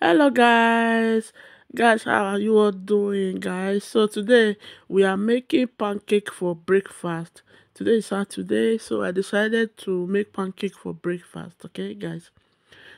hello guys. Guys how are you all doing guys? So today we are making pancake for breakfast. Today is saturday so i decided to make pancake for breakfast okay guys?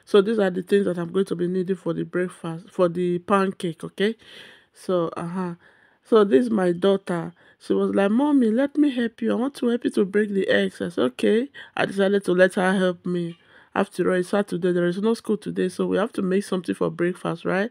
So these are the things that i'm going to be needing for the breakfast for the pancake okay? So uh-huh. So this is my daughter. She was like mommy let me help you. I want to help you to break the eggs. I said okay. I decided to let her help me after all, it's Saturday. There is no school today, so we have to make something for breakfast, right?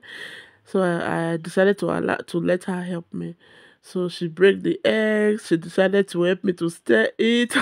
So I, I decided to allow to let her help me. So she break the eggs. She decided to help me to stir it.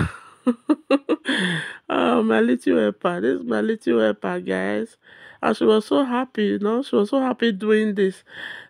oh, my little helper. This is my little helper, guys. And she was so happy, you know. She was so happy doing this.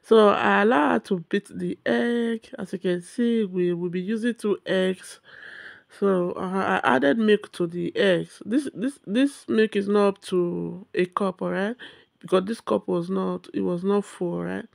So I allowed her to beat the egg. As you can see, we will be using two eggs so uh, I added milk to the eggs. This this this milk is not up to a cup, alright? Because this cup was not it was not full, right?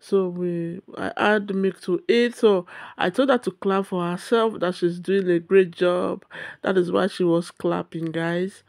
So we I add milk to it. So I told her to clap for herself that she's doing a great job. That is why she was clapping, guys.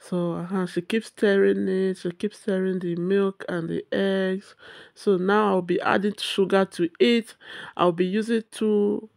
So uh, she keeps stirring it, she keeps stirring the milk and the eggs. So now I'll be adding sugar to it. I'll be using two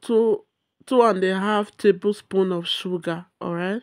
two two and a half tablespoon of sugar all right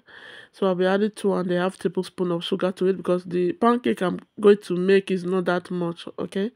so i'll be adding two and a half tablespoon of sugar to it because the pancake i'm going to make is not that much okay?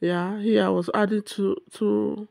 Yeah here i was adding two two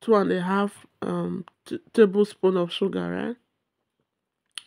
two and a half um tablespoon of sugar right?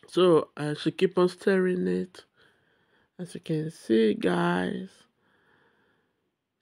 So i should keep on stirring it. As you can see guys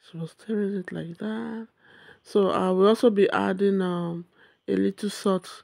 so stirring it like that. So i will also be adding um a little salt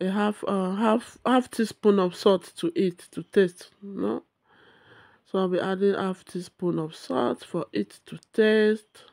a half uh, half half teaspoon of salt to it to taste know so i'll be adding half teaspoon of salt for it to taste.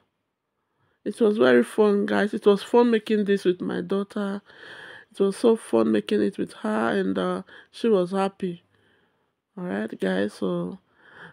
It was very fun guys. It was fun making this with my daughter. It was so fun making it with her and uh, she was happy. All right guys so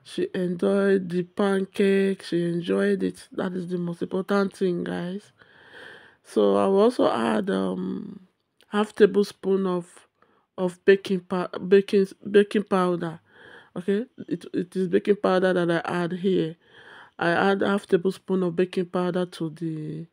she enjoyed the pancake. She enjoyed it. That is the most important thing guys so I will also add um, half tablespoon of of baking baking baking powder. Okay, it, it is baking powder that I add here. I add half tablespoon of baking powder to the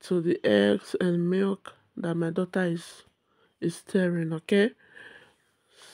to the eggs and milk that my daughter is is stirring. Okay,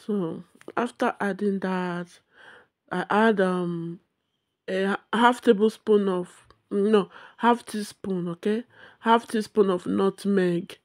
so after adding that, I add um a half tablespoon of no half teaspoon okay? Half teaspoon of nutmeg.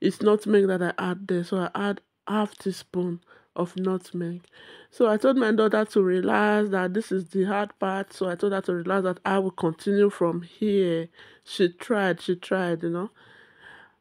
It's nutmeg that i add there so i add half teaspoon of nutmeg. So i told my daughter to relax that this is the hard part so i told her to relax that i will continue from here. She tried she tried you know?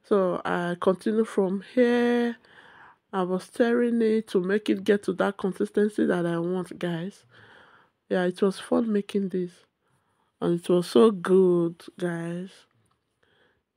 So i continue from here. I was stirring it to make it get to that consistency that i want guys. Yeah it was fun making this and it was so good guys.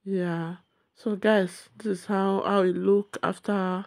Yeah. So guys this is how how it look after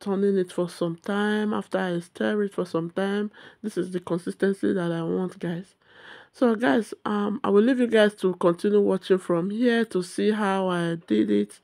turning it for some time after i stir it for some time. This is the consistency that i want guys. So guys um i will leave you guys to continue watching from here to see how i did it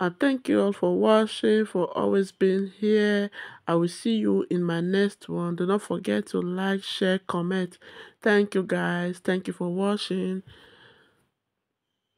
and thank you all for watching for always being here. I will see you in my next one. Do not forget to like share comment. Thank you guys. Thank you for watching.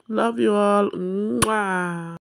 Love you all. Mwah.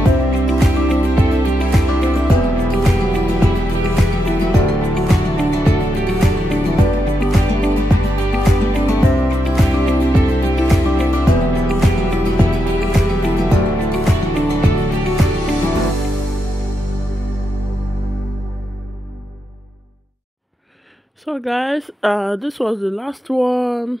So guys uh this was the last one.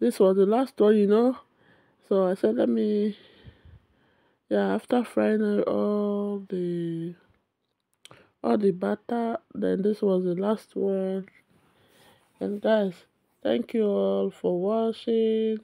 This was the last one you know. So i said let me yeah after frying all the all the butter then this was the last one. And guys thank you all for watching.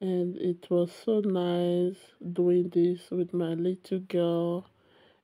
And it was so nice doing this with my little girl.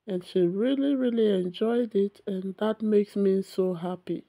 And she really really enjoyed it. And that makes me so happy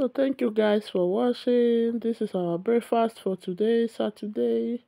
so thank you guys for watching. This is our breakfast for today saturday.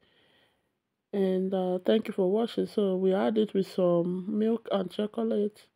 And uh, thank you for watching. So we add it with some milk and chocolate.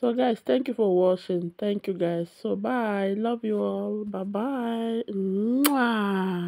So guys thank you for watching. Thank you guys. So bye. Love you all. Bye bye Mwah.